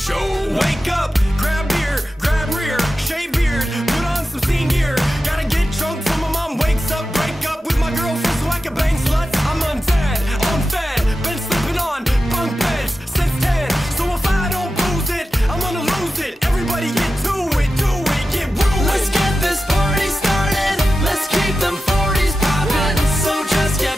show. Wake up, grab beer, grab rear, shave beard, put on some scene gear. Gotta get drunk till my mom wakes up, break up with my girlfriend so I can bang sluts. I'm undead, on fed, been sleeping on bunk beds since 10. So if I don't booze it, I'm gonna lose it. Everybody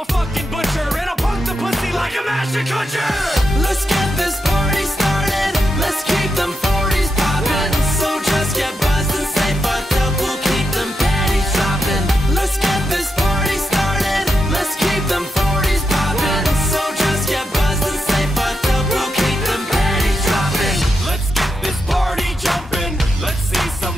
I'm a fucking butcher, and I'll punk the pussy like a master cutcher. Let's get this party.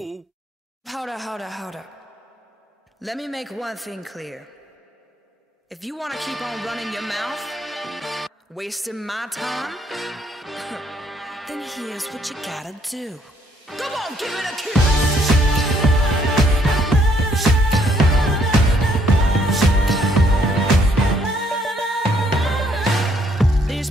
me. Powder, powder, powder. Let me make one thing clear. If you want to keep on running your mouth, wasting my time, then here's what you gotta do. Come on, give it a kiss!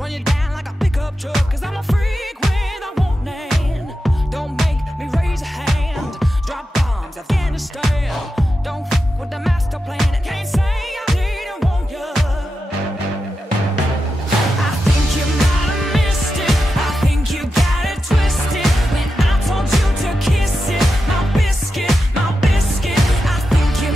Run you down like cause I'm a freak.